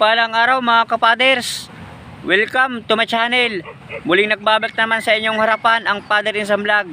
Kapagpalang araw mga kapaders, welcome to my channel. Muling nagbabalik naman sa inyong harapan ang Father in Sam Vlog.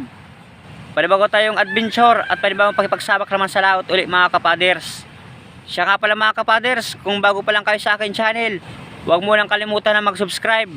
Panibago tayong adventure at panibagong pakipagsabak naman sa laot ulit mga kapaders. Siya nga pala mga kapaders, kung bago pa lang kayo sa akin channel, huwag mo lang kalimutan na mag-subscribe.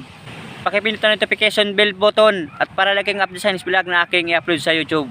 Pakipindot ang notification bell button at para laging update sa next vlog na aking i-upload sa YouTube.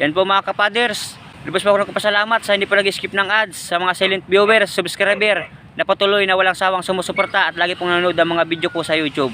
Yan po mga kapaders. Lubos po ako nagpasalamat sa hindi po nag-skip ng ads sa mga silent viewers, subscriber na patuloy na walang sawang sumusuporta at lagi pong nanonood ng mga video ko sa YouTube.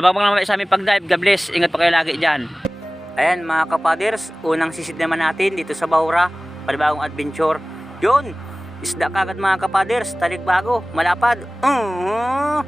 Abang naman sa aming pag-dive. God bless. Ingat po kayo lagi dyan. Ayan mga kapaders, unang sisid naman natin dito sa Bahura, panibagong adventure. Yun, isda kagad mga kapaders, talikbago, malapad. Uh,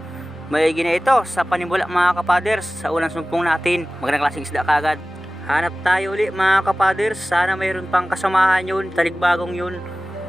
may na ito sa panibula mga kapaders sa unang sumpong natin. Magandang klaseng isda kagad. Hanap tayo uli mga kapaders, sana mayroon pang kasamahan yun, taligbagong yun.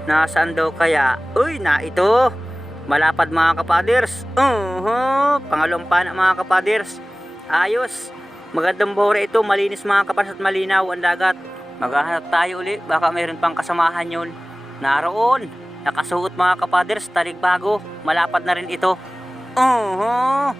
Nasaan daw kaya? Uy, na ito. Malapad mga kapaders. Uh, pangalawang pana mga kapaders. Ayos. Magandang bore ito, malinis mga kapaders at malinaw ang dagat. Maghahanap tayo uli, baka mayroon pang kasamahan yun. Naroon. Nakasuot mga kapaders, taligbago. Malapad na rin ito. Uh,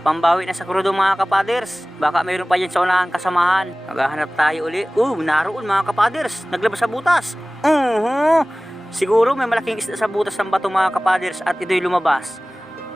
pambawi na sa krudo mga kapaders. Baka mayroon pa yan sa unahan kasamahan. Maghahanap tayo uli. Uh, naroon mga kapaders. Naglabas sa butas. Uh, siguro may malaking isda sa butas ng bato mga kapaders at ito'y lumabas.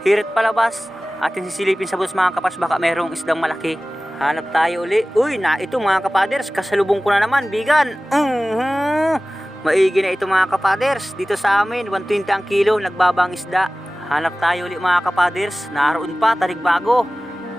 Hirit palabas. Atin sisilipin sa butas mga kapaders. Baka mayroong isdang malaki. Hanap tayo uli. Uy, na ito mga kapaders. Kasalubong ko na naman, bigan. Uh, maigi na ito mga kapaders. Dito sa amin, 120 ang kilo. Nagbabang isda. Hanap tayo ulit mga kapaders. Naroon pa, tarigbago.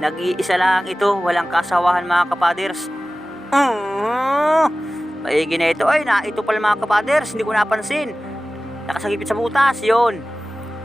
Nag-iisa lang ito, walang kasawahan mga kapaders. Uh, maigi na ito. Ay, na ito pala mga kapaders. Hindi ko napansin. Nakasagipit sa butas, yon.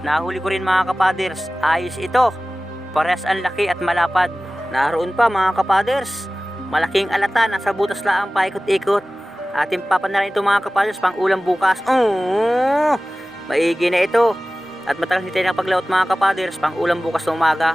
Nahuli ko rin mga kapaders. Ayos ito. Parehas ang laki at malapad. Naroon pa mga kapaders. Malaking alata, nasa butas lang paikot-ikot. Ating papanalan ito mga kapaders pang ulam bukas. Uh, maigi na ito. At matagal hindi tayo nakapaglaot mga kapaders pang ulam bukas ng umaga.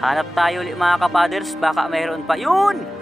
Hanap tayo ulit mga kapaders, baka mayroon pa. Yun!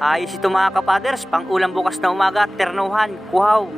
Ayos ito mga kapaders, pang ulam bukas na umaga, ternuhan, kuhaw.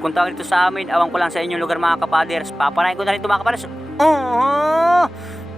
Kung tawag ito sa amin, awang ko lang sa inyong lugar mga kapaders. Papanayin ko na rin ito mga kapaders. Uh,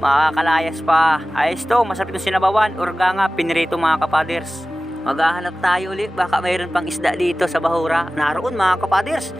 makakalayas pa. Ayos to, masarap itong sinabawan, organga, pinirito mga kapaders. Maghahanap tayo ulit, baka mayroon pang isda dito sa Bahura. Naroon mga kapaders.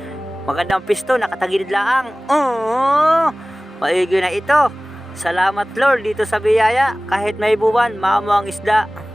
Magandang pisto, nakatagilid lang. Uh, maigi na ito. Salamat Lord dito sa biyaya. Kahit may buwan, maamo ang isda.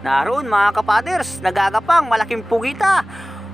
Naroon mga kapaders, nagagapang malaking pugita.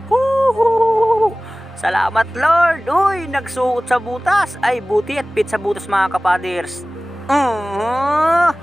Huhu! Salamat Lord. Uy, nagsuot sa butas. Ay, buti at pit sa butas mga kapaders. Uh,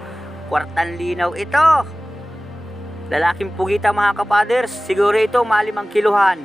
kwartan linaw ito. Lalaking pugita mga kapaders. Siguro ito malimang kiluhan.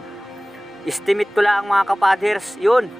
Estimate ko lang mga kapaders. Yun,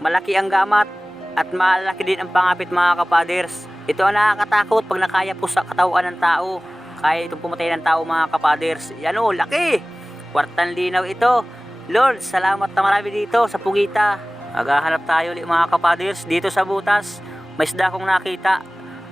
malaki ang gamat at malaki din ang pangapit mga kapaders. Ito ang nakakatakot pag nakaya po sa katawan ng tao. Kaya itong pumatay ng tao mga kapaders. Yan o, laki. Kwartan linaw ito. Lord, salamat na marami dito sa Pugita. Maghahanap tayo ulit mga kapaders dito sa butas. May isda akong nakita.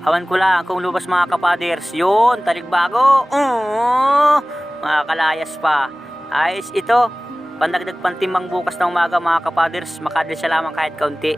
Hawan ko lang kung lubas mga kapaders. Yun, taligbago. Uh, mga kalayas pa. Ayos ito. Pandagdag pantimbang bukas ng umaga mga kapaders. Makadil siya lamang kahit kaunti.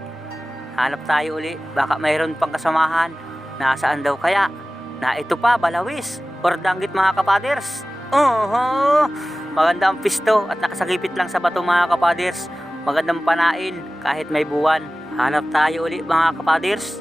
Hanap tayo uli. Baka mayroon pang kasamahan. Nasaan daw kaya? Na ito pa, balawis. Or danggit mga kapaders. Uh, magandang pisto at nakasagipit lang sa bato mga kapaders. Magandang panain kahit may buwan. Hanap tayo uli mga kapaders.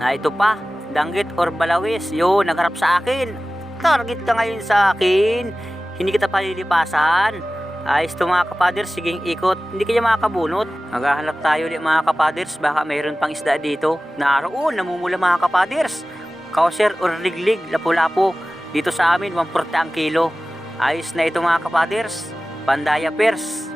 Na ito pa, danggit or balawis. Yo, nagharap sa akin. Target ka ngayon sa akin. Hindi kita palilipasan. Ayos to mga kapaders, siging ikot. Hindi kaya makakabunot. Maghahanap tayo ulit mga kapaders. Baka mayroon pang isda dito. Naroon, namumula mga kapaders. Kauser or liglig, lapu-lapo. Dito sa amin, 140 ang kilo. Ayos na ito mga kapaders. Pandaya pers.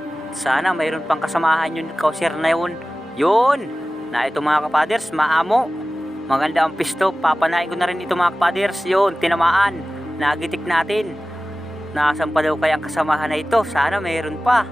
Sana mayroon pang kasamahan yun, kauser na yun. Yun! Na ito mga kapaders, maamo. Maganda ang pisto. Papanain ko na rin ito mga kapaders. Yun, tinamaan. Nagitik natin. Nasaan pa daw kaya ang kasamahan na ito? Sana mayroon pa.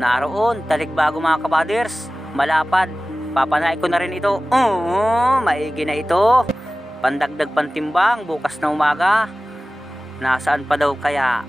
Naroon, talikbago mga kapaders. Malapad. Papanain ko na rin ito. Oo, maigi na ito. Pandagdag pantimbang bukas na umaga. Nasaan pa daw kaya?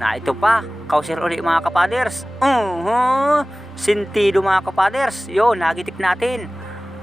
Na ito pa, kausir uli mga kapaders. Uh-huh. Sintido mga kapaders. Yun, nagitik natin.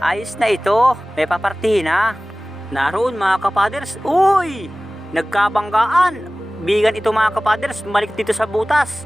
Ayos na ito. May papartihin ha. Naroon mga kapaders. Uy! Nagkabanggaan. Bigan ito mga kapaders. Malik dito sa butas.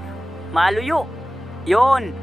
Maluyo. Yun.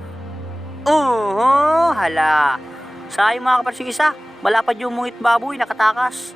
Uh-huh. Hala. Sayang mga kapaders yung isa. Malapad yung mungit baboy nakatakas.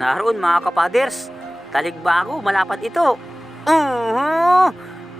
Naroon mga kapaders. Taligbago, malapad ito. Uh-huh.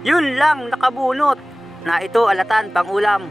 Yun lang, nakabunot. Na ito, alatan, pangulam.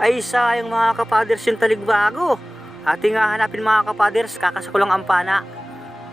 Ay, sayang mga kapaders yung taligbago. Ating nga hanapin mga kapaders, kakasakulang ang pana.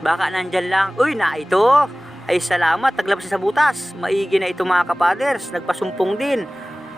Baka nandyan lang. Uy, na ito. Ay, salamat, naglabas sa butas. Maigi na ito mga kapaders, nagpasumpong din.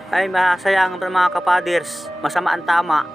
Ay, masayang pa mga kapaders. Masama ang tama.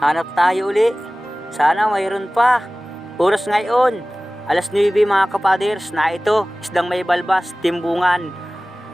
Hanap tayo uli. Sana mayroon pa. Oras ngayon. Alas 9 mga kapaders na ito. Isdang may balbas, timbungan.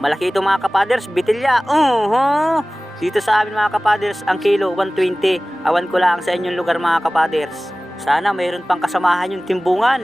Malaki ito mga kapaders, bitilya. Uh-huh. Dito sa amin mga kapaders, ang kilo 120. Awan ko lang sa inyong lugar mga kapaders. Sana mayroon pang kasamahan yung timbungan.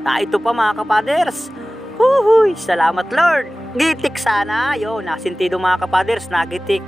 Na ito pa mga kapaders. Huhuy, salamat Lord. Gitik sana. Yo, nasintido mga kapaders, nagitik.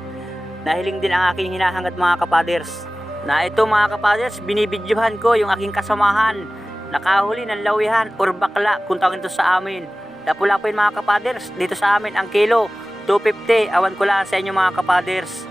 Nahiling din ang aking hinahangad mga kapaders. Na ito mga kapaders, binibidyohan ko yung aking kasamahan. Nakahuli ng lawihan or bakla kung tawagin ito sa amin. Lapu-lapu yun mga kapaders, dito sa amin ang kilo, 250. Awan ko lang sa inyo mga kapaders.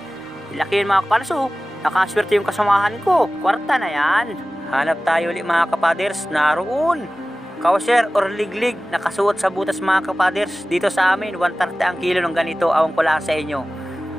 Laki yun mga kapaders, oh. Nakaswerte yung kasamahan ko. Kwarta na yan. Hanap tayo ulit mga kapaders, naroon. Kauser or liglig, nakasuot sa butas mga kapaders. Dito sa amin, 130 ang kilo ng ganito. Awan ko lang sa inyo.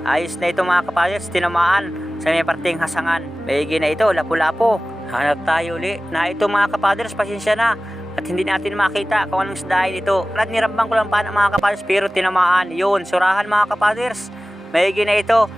Ayos na ito mga kapaders, tinamaan sa may parting hasangan. Maigi na ito, lapu-lapo. Hanap tayo uli. Na ito mga kapaders, pasensya na. At hindi natin makita kung anong isdahin ito. At nirambang ko lang pa mga kapaders pero tinamaan. Yun, surahan mga kapaders. Maigi na ito.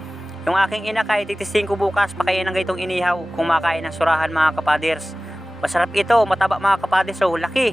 Yung aking ina kahit titisting ko bukas, pakain ng itong inihaw kung makain ng surahan mga kapaders. Masarap ito, mataba mga kapaders, so laki.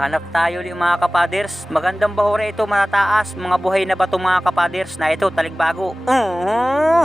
Hanap tayo ulit mga kapaders. Magandang bahura ito, matataas. Mga buhay na bato mga kapaders na ito, taligbago. Uh-huh.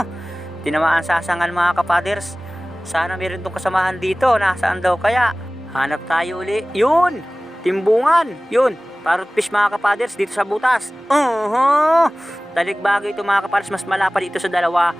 Tinamaan sa asangan mga kapaders. Sana meron tong kasamahan dito. Nasaan daw kaya? Hanap tayo uli. Yun! Timbungan! Yun! Parrot fish mga kapaders dito sa butas. Uh-huh. Taligbago ito mga kapaders. Mas malapad dito sa dalawa.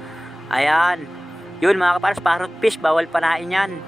Ayan. Yun mga kapaders, parrot fish. Bawal panain yan.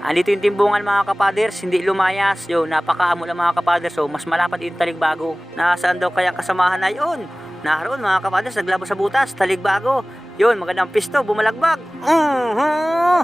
Andito yung timbungan mga kapaders, hindi lumayas. Yo, napakaamo lang mga kapaders. So, mas malapad yung taligbago. Nasaan daw kayang kasamahan na yun? Naroon mga kapaders, naglabo sa butas, taligbago. Yun, magandang pisto, bumalagbag. Uh-huh.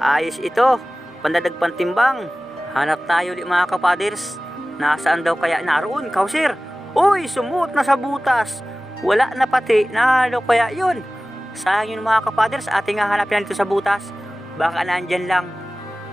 Ayos ito. Pandadag pantimbang. Hanap tayo ulit mga kapaders. Nasaan daw kaya naroon, kausir? Uy, sumuot na sa butas. Wala na pati. Nalo kaya yun. Sayang yun mga kapaders, ating hahanapin dito sa butas. Baka nandyan lang.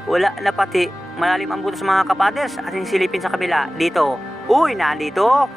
Wala na pati. Malalim ang butas mga kapaders. Ating silipin sa kabila. Dito. Uy, nandito.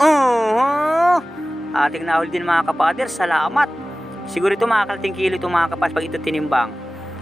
Uh-huh. Ating nahuli din mga kapaders. Salamat. Siguro ito mga kalating kilo ito mga kapaders pag ito tinimbang.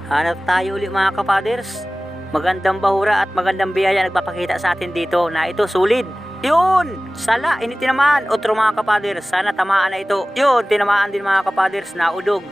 Hanap tayo ulit mga kapaders. Magandang bahura at magandang biyaya nagpapakita sa atin dito na ito sulit. Yun! Sala, hindi tinamaan. Otro mga kapaders, sana tamaan na ito. Yun, tinamaan din mga kapaders, naudog.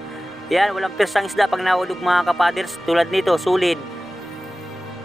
Yan, walang pirsang isda pag naudog mga kapaders. Tulad nito, sulid.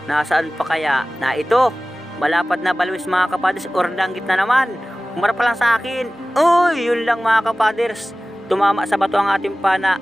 Nasaan pa kaya? Na ito, malapad na balwis mga kapaders, or danggit na naman. Umara pa lang sa akin. Uy, yun lang mga kapaders. Tumama sa bato ang ating pana.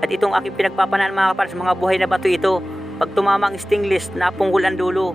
At itong aking pinagpapanaan mga kapaders, mga buhay na bato ito. Pag tumama ang stingless, napunggol ang dulo.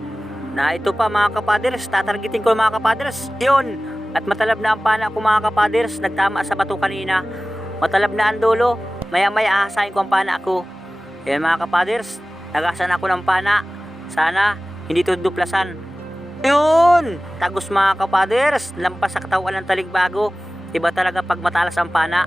Na ito pa mga kapaders, tatargetin ko mga kapaders. Yun. At matalab na ang pana ko mga kapaders, nagtama sa bato kanina. Matalab na ang dulo. Maya maya ahasahin ko ang pana ko. Yan mga kapaders, nagasan ako ng pana. Sana hindi ito duplasan. Yun! Tagos mga kapaders, lampas sa katawan ng taligbago. Iba talaga pag matalas ang pana.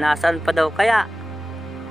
Nasaan pa daw kaya?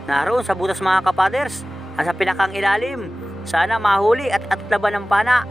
Naroon sa butas mga kapaders, nasa pinakang ilalim. Sana mahuli at at laban ng pana.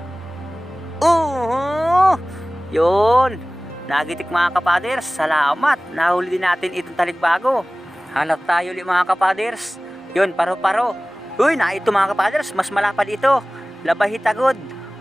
Uh Yun! Nagitik mga kapaders, salamat. Nahuli din natin itong taligbago. Hanap tayo ulit mga kapaders. Yun, paro-paro. Uy, na ito mga kapaders, mas malapad ito. Labahitagod.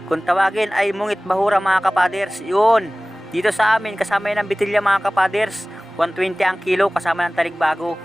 Kung tawagin ay mungit bahura mga kapaders. Yun. Dito sa amin, kasama yan ng bitilya mga kapaders. 120 ang kilo kasama ng taligbago.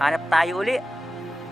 Hanap tayo uli.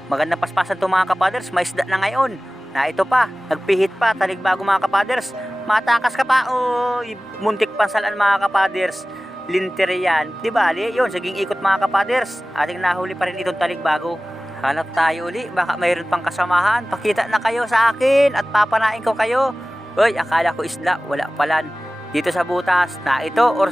Magandang paspasan to mga kapaders, may isda na ngayon. Na ito pa, nagpihit pa, taligbago mga kapaders. Matakas ka pa, oy, muntik pansalan mga kapaders. linterian. Di bali, yun, saging ikot mga kapaders. Ating nahuli pa rin itong taligbago. Hanap tayo uli, baka mayroon pang kasamahan. Pakita na kayo sa akin at papanain ko kayo. Uy, akala ko isla, wala palan. Dito sa butas, na ito, or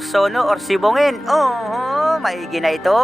sono, or sibongin. Oo, maigi na ito.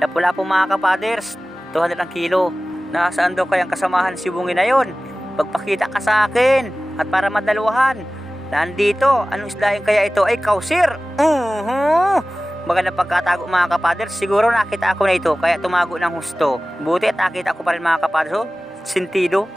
Napula po mga kapaders, 200 ang kilo. Nasaan daw kayang kasamahan sibungin na yon? Pagpakita ka sa akin at para madaluhan. Nandito, anong islahin kaya ito? Ay, kausir! Uh-huh. Pagkatago mga kapaders. Siguro nakita ako na ito, kaya tumago ng husto. Buti at nakita ko pa rin mga kapaders. Oh, sentido.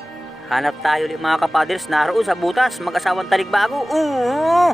Hanap tayo ulit mga kapaders. Naroon sa butas, mag-asawang taligbago. Uh-huh.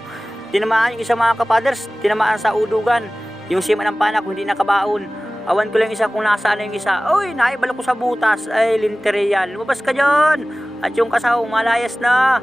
Tinamaan yung isa mga kapaders. Tinamaan sa udugan. Yung sima ng panak, hindi nakabaon. Awan ko lang isa kung nasaan na yung isa. Uy, naibalo ko sa butas. Ay, linterian. Lumabas ka dyan. At yung kasawang malayas na.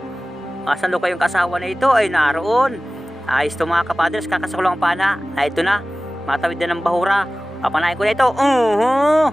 Asan daw kayong kasawa na ito? Ay, naroon. Ayos to mga kapadres, kakasakulang ang pana. Na ito na. Matawid na ng bahura. Papanayin ko na ito. Uh-huh.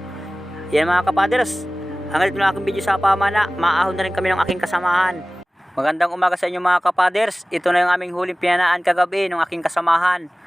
Yan mga kapadres. Hanggang dito na aking video sa pamana. Maahon na rin kami ng aking kasamahan. Magandang umaga sa inyo mga kapaders. Ito na yung aming huling pinanaan kagabi ng aking kasamahan.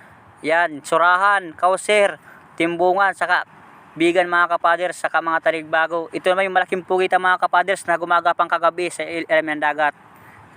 Yan, surahan, kauser, timbungan, saka bigan mga kapaders, saka mga taligbago. Ito naman yung malaking pugita mga kapaders na gumagapang kagabi sa il- ilalim ng dagat.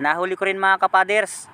Nahuli ko rin mga kapaders.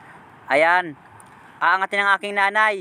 Ayan, aangatin ng aking nanay.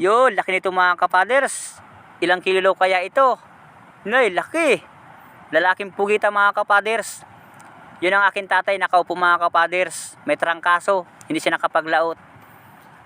Yun, laki nito mga kapaders. Ilang kilo kaya ito? Nay, laki. Lalaking pugita mga kapaders. Yun ang aking tatay, nakaupo mga kapaders. May trangkaso, hindi siya nakapaglaot.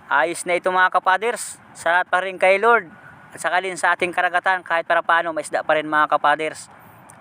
Ayos na ito mga kapaders. Salamat pa rin kay Lord. At sakalin sa ating karagatan kahit para paano may isda pa rin mga kapaders.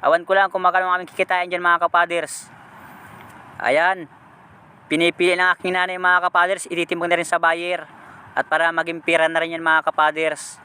Awan ko lang kung magkano aming kikitain dyan mga kapaders. Ayan. Pinipili ng aking nanay mga kapaders. Ititimbang na rin sa buyer. At para maging pira na rin yan mga kapaders.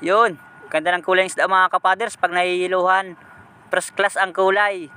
Yun. Ganda ng kulay ng isda mga kapaders pag nahihiluhan. First class ang kulay.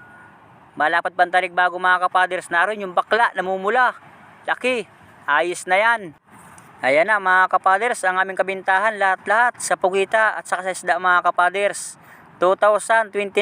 Malapat bantalig bago mga kapaders. Naroon yung bakla, namumula. Laki. Ayos na yan. Ayan na mga kapaders, ang aming kabintahan lahat-lahat sa Pugita at saka sa isda mga kapaders. 2029.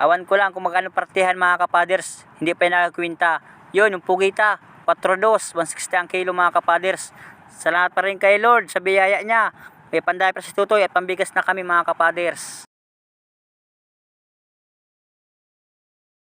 Awan ko lang kung magkano partihan mga kapaders. Hindi pa nakakwinta. Yun, yung Pugita. 4.2, 160 ang kilo mga kapaders. Salamat pa rin kay Lord sa biyaya niya. May panday para sa tutoy at pambigas na kami mga kapaders.